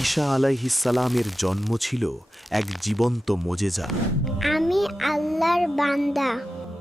ঈশা আলাইহিসালামের জন্ম ছিল এক জীবন্ত মোজেজা। আমি আল্লাহর বান্দা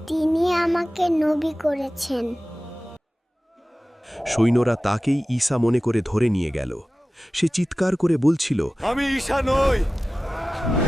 তিনি আমাকে নবী করেছেন। সৈন্যরা তাকেই ঈসা মনে করে ধরে নিয়ে গেল। সে চিৎকার করে বলছিল আমি ঈশা নই।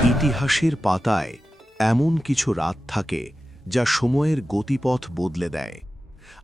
ইতিহাসের পাতায় এমন কিছু রাত থাকে যা সময়ের গতিপথ বদলে দেয়।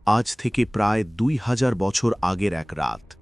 আজ থেকে প্রায় দুই হাজার বছর আগের এক রাত।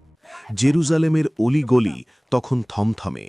জেরুজালেমের অলিগলি তখন থমথমে।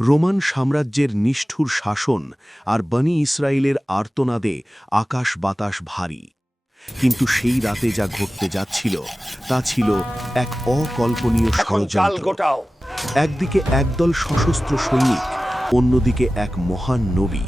রোমান সাম্রাজ্যের নিষ্ঠুর শাসন আর বনি ইসরায়েলের আর্তনাদে আকাশ বাতাস ভারী। কিন্তু সেই রাতে যা ঘটতে যাচ্ছিল তা ছিল এক অকল্পনীয় ষড়যন্ত্র। একদিকে একদল সশস্ত্র সৈনিক অন্যদিকে এক মহান নবী।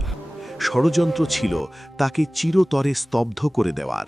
ষড়যন্ত্র ছিল তাকে চিরতরে স্তব্ধ করে দেওয়ার।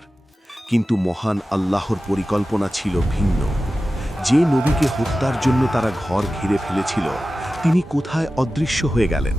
কিন্তু মহান আল্লাহর পরিকল্পনা ছিল ভিন্ন। যে নবীকে হত্যার জন্য তারা ঘর ঘিরে ফেলেছিল, তিনি কোথায় অদৃশ্য হয়ে গেলেন?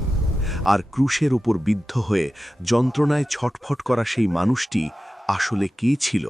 আর ক্রুশের ওপর বিদ্ধ হয়ে যন্ত্রণায় ছটফট করা সেই মানুষটি আসলে কে ছিল?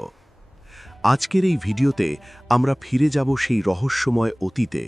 আজকের এই ভিডিওতে আমরা ফিরে যাব সেই রহস্যময় অতীতে।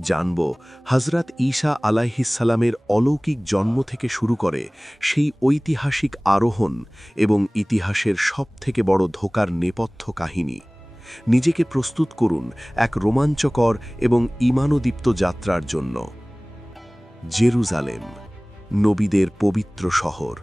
জানব হজরত ঈসা আলাইহিসালামের অলৌকিক জন্ম থেকে শুরু করে সেই ঐতিহাসিক আরোহণ এবং ইতিহাসের সবথেকে বড় ধোকার নেপথ্য কাহিনী। নিজেকে প্রস্তুত করুন এক রোমাঞ্চকর এবং ইমানোদীপ্ত যাত্রার জন্য। জেরুজালেম নবীদের পবিত্র শহর।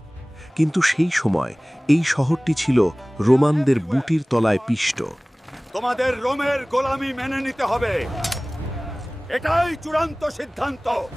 কিন্তু সেই সময় এই শহরটি ছিল রোমানদের বুটির তলায় পিষ্ট। তোমাদের রোমের গোলামি মেনে নিতে হবে। এটাই চূড়ান্ত সিদ্ধান্ত।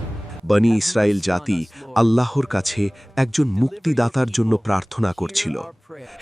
বনি ইসরায়েল জাতি আল্লাহর কাছে একজন মুক্তিদাতার জন্য প্রার্থনা করছিল।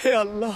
হে আল্লাহ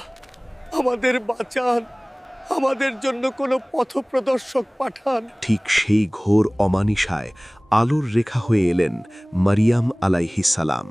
আমাদের বাঁচান। আমাদের জন্য কোনো পথপ্রদর্শক পাঠান। ঠিক সেই ঘোর অমানিসায় আলোর রেখা হয়ে এলেন মারিয়াম আলাইহিসালাম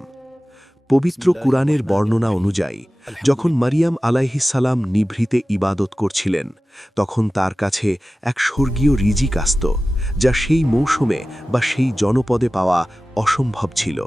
পবিত্র কুরআনের বর্ণনা অনুযায়ী যখন মারিয়াম আলাইহিসালাম নিভৃতে ইবাদত করছিলেন তখন তার কাছে এক স্বর্গীয় রিজিক আসত যা সেই মৌসুমে বা সেই জনপদে পাওয়া অসম্ভব ছিল।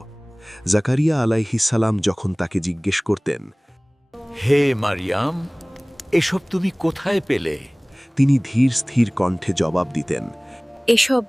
জাকারিয়া আলাইহিসালাম যখন তাকে জিজ্ঞেস করতেন হে মারিয়াম এসব তুমি কোথায় পেলে? তিনি ধীর স্থির কণ্ঠে জবাব দিতেন এসব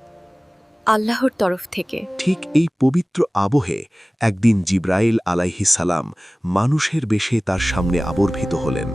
আল্লাহর তরফ থেকে। ঠিক এই পবিত্র আবহে একদিন জিব্রাইল আলাইহি সালাম মানুষের বেশে তার সামনে আবর্ভিত হলেন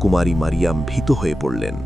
কুমারী মারিয়াম ভীত হয়ে পড়লেন।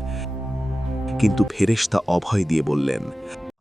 কিন্তু ফেরেশতা অভয় দিয়ে বললেন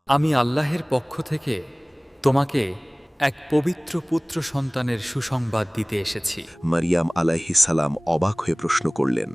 আমি আল্লাহের পক্ষ থেকে তোমাকে এক পবিত্র পুত্র সন্তানের সুসংবাদ দিতে এসেছি। মারিয়াম আলাইহিসালাম অবাক হয়ে প্রশ্ন করলেন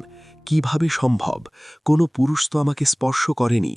কীভাবে সম্ভব? কোনো পুরুষ তো আমাকে স্পর্শ করেনি।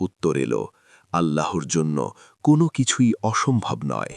উত্তর এলো, আল্লাহর জন্য কোনো কিছুই অসম্ভব নয়।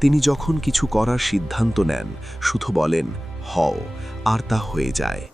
তিনি যখন কিছু করার সিদ্ধান্ত নেন, শুধু বলেন, হও, আর তা হয়ে যায়।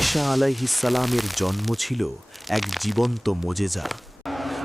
ঈশা আলাইহিসালামের জন্ম ছিল এক জীবন্ত মোজেজা।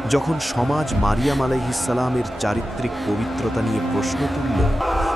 যখন সমাজ মারিয়াম আলাইহিসালামের চারিত্রিক পবিত্রতা নিয়ে প্রশ্ন তুলল,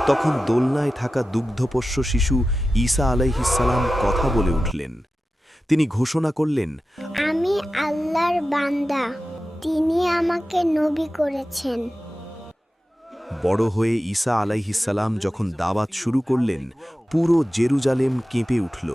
তখন দোলনায় থাকা দুগ্ধপোষ্য শিশু ঈসা আলাইহিসালাম কথা বলে উঠলেন। তিনি ঘোষণা করলেন আমি আল্লাহর বান্দা তিনি আমাকে নবী করেছেন। বড় হয়ে ঈসা আলাইহিসালাম যখন দাওয়াত শুরু করলেন পুরো জেরুজালেম কেঁপে উঠল।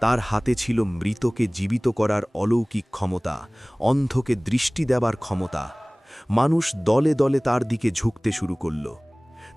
তার হাতে ছিল মৃতকে জীবিত করার অলৌকিক ক্ষমতা অন্ধকে দৃষ্টি দেবার ক্ষমতা। মানুষ দলে দলে তার দিকে ঝুঁকতে শুরু করল।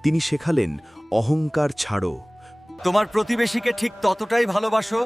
তিনি শেখালেন অহংকার ছাড়ো। তোমার প্রতিবেশীকে ঠিক ততটাই ভালোবাসো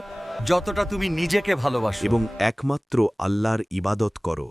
যতটা তুমি নিজেকে ভালোবাসো। এবং একমাত্র আল্লাহর ইবাদত করো।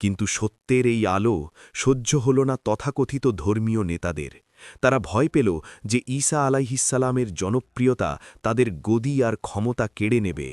কিন্তু সত্যের এই আলো সহ্য হল না তথাকথিত ধর্মীয় নেতাদের। তারা ভয় পেল যে ঈসা আলাইহিসালামের জনপ্রিয়তা তাদের গদি আর ক্ষমতা কেড়ে নেবে।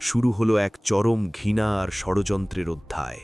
শুরু হল এক চরম ঘৃণা আর ষড়যন্ত্রের অধ্যায়।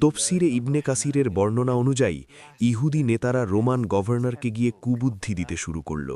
তফসিরে ইবনে কাসিরের বর্ণনা অনুযায়ী ইহুদি নেতারা রোমান গভর্নরকে গিয়ে কুবুদ্ধি দিতে শুরু করল।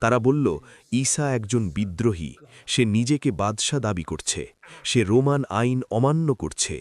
তারা বলল, ঈসা একজন বিদ্রোহী। সে নিজেকে বাদশা দাবি করছে। সে রোমান আইন অমান্য করছে।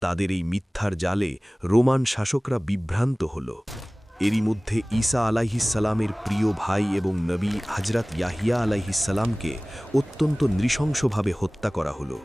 তাদের এই মিথ্যার জালে রোমান শাসকরা বিভ্রান্ত হল। এরই মধ্যে ঈসা আলাইহিসালামের প্রিয় ভাই এবং নবী হজরত ইয়াহিয়া আলাইহিসালামকে অত্যন্ত নৃশংসভাবে হত্যা করা হল।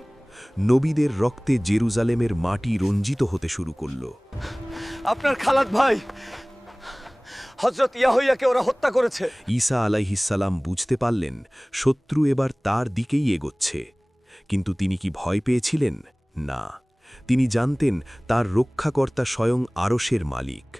নবীদের রক্তে জেরুজালেমের মাটি রঞ্জিত হতে শুরু করল। আপনার খালাত ভাই হজরত ইয়াহইয়াকে ওরা হত্যা করেছে। ঈসা আলাইহিসালাম বুঝতে পারলেন শত্রু এবার তার দিকেই এগোচ্ছে। কিন্তু তিনি কি ভয় পেয়েছিলেন? না। তিনি জানতেন তার রক্ষাকর্তা স্বয়ং আরশের মালিক।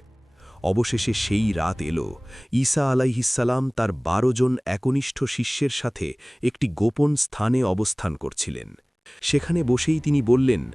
অবশেষে সেই রাত এলো ঈসা আলাইহিসালাম তার বারো জন একনিষ্ঠ শিষ্যের সাথে একটি গোপন স্থানে অবস্থান করছিলেন। সেখানে বসেই তিনি বললেন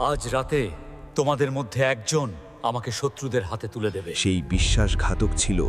আজ রাতে তোমাদের মধ্যে একজন আমাকে শত্রুদের হাতে তুলে দেবে। সেই বিশ্বাসঘাতক ছিল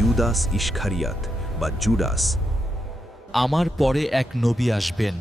ইউদাস ইস্খারিয়াত বা জুডাস। আমার পরে এক নবী আসবেন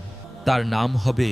তার নাম হবে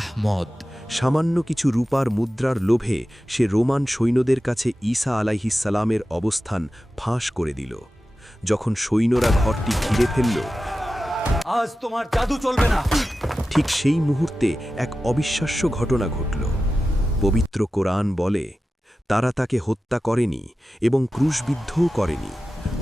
আহমদ। সামান্য কিছু রূপার মুদ্রার লোভে সে রোমান সৈন্যদের কাছে ঈসা আলাইহিসালামের অবস্থান ফাঁস করে দিল। যখন সৈন্যরা ঘরটি ঘিরে ফেলল আজ তোমার জাদু চলবে না। ঠিক সেই মুহূর্তে এক অবিশ্বাস্য ঘটনা ঘটল। পবিত্র কোরআন বলে তারা তাকে হত্যা করেনি এবং ক্রুশবিদ্ধও করেনি,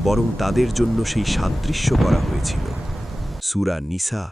বরং তাদের জন্য সেই সাদৃশ্য করা হয়েছিল। সুরা নিসা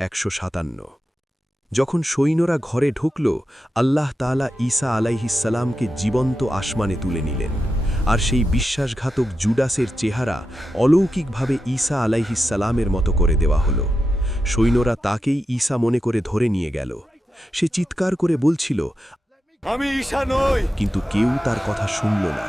একশো সাতান্ন। যখন সৈন্যরা ঘরে ঢুকল, আল্লাহ তালা ঈসা আলাইহিসালামকে জীবন্ত আসমানে তুলে নিলেন, আর সেই বিশ্বাসঘাতক জুডাসের চেহারা অলৌকিকভাবে ঈসা আলাইহিসালামের মতো করে দেওয়া হলো। সৈন্যরা তাকেই ঈসা মনে করে ধরে নিয়ে গেল। সে চিৎকার করে বলছিল আমি ঈশা নই। কিন্তু কেউ তার কথা শুনল না।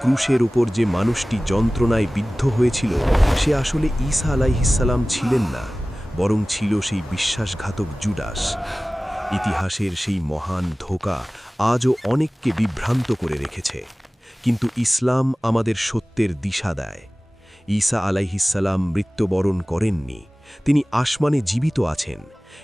ক্রুশের উপর যে মানুষটি যন্ত্রণায় বিদ্ধ হয়েছিল, সে আসলে ঈসা আলাইহিসাল্লাম ছিলেন না, বরং ছিল সেই বিশ্বাসঘাতক জুডাস। ইতিহাসের সেই মহান ধোকা আজও অনেককে বিভ্রান্ত করে রেখেছে। কিন্তু ইসলাম আমাদের সত্যের দিশা দেয়। ঈসা আলাইহিসাল্লাম মৃত্যুবরণ করেননি, তিনি আসমানে জীবিত আছেন।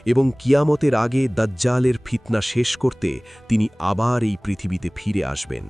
এবং কিয়ামতের আগে দাজ্জালের ফিতনা শেষ করতে তিনি আবার এই পৃথিবীতে ফিরে আসবেন।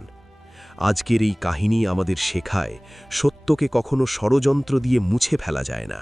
আজকের এই কাহিনী আমাদের শেখায়, সত্যকে কখনো ষড়যন্ত্র দিয়ে মুছে ফেলা যায় না।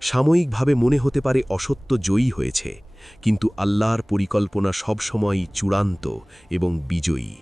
সাময়িকভাবে মনে হতে পারে অসত্য জয়ী হয়েছে, কিন্তু আল্লাহর পরিকল্পনা সবসময়ই চূড়ান্ত এবং বিজয়ী।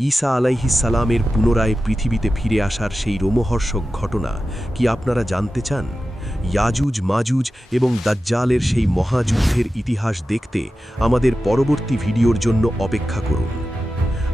ঈসা আলাইহিসালামের পুনরায় পৃথিবীতে ফিরে আসার সেই রোমহর্ষক ঘটনা কি আপনারা জানতে চান? ইয়াজুজ, মাজুজ এবং দাজ্জালের সেই মহাযুদ্ধের ইতিহাস দেখতে আমাদের পরবর্তী ভিডিওর জন্য অপেক্ষা করুন।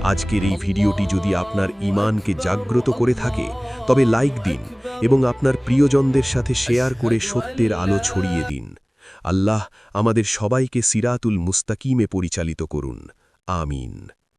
আজকের এই ভিডিওটি যদি আপনার ইমানকে জাগ্রত করে থাকে, তবে লাইক দিন এবং আপনার প্রিয়জনদের সাথে শেয়ার করে সত্যের আলো ছড়িয়ে দিন। আল্লাহ আমাদের সবাইকে সিরাতুল মুস্তাকিমে পরিচালিত করুন। আমিন।